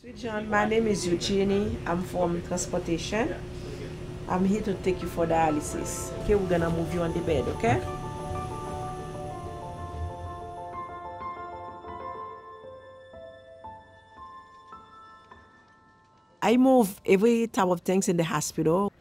Sweet John, my name is Eugenie. I'm from transportation. I'm here to take you for dialysis. Okay, we're gonna move you on the bed, okay? I move every type of things in the hospital.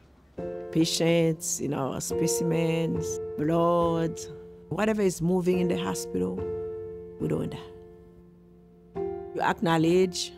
Patients, you know, specimens, blood, whatever is moving in the hospital, we're doing that. You acknowledge,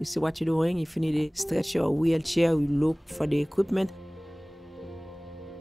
you see what you're doing. If you need a stretcher or wheelchair, you look for the equipment.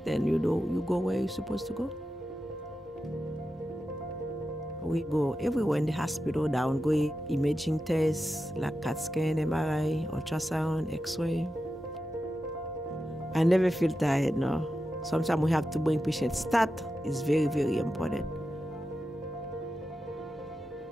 Then you know you go where you're supposed to go. We go everywhere in the hospital, down go imaging tests like CAT scan, MRI, ultrasound, X-ray. I never feel tired no. Sometimes we have to bring patients. Start is very, very important.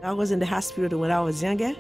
I was in the hospital when I was younger.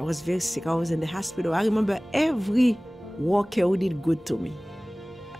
I was very sick. I was in the hospital. I remember every worker who did good to me.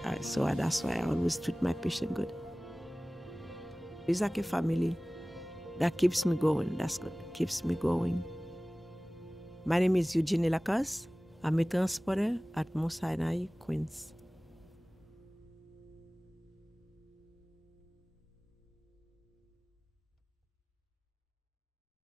Uh, so that's why I always treat my patient good. It's like a family that keeps me going. That's good. Keeps me going. My name is Eugenie Lacoste. I'm a transporter at Mount Sinai, Queens.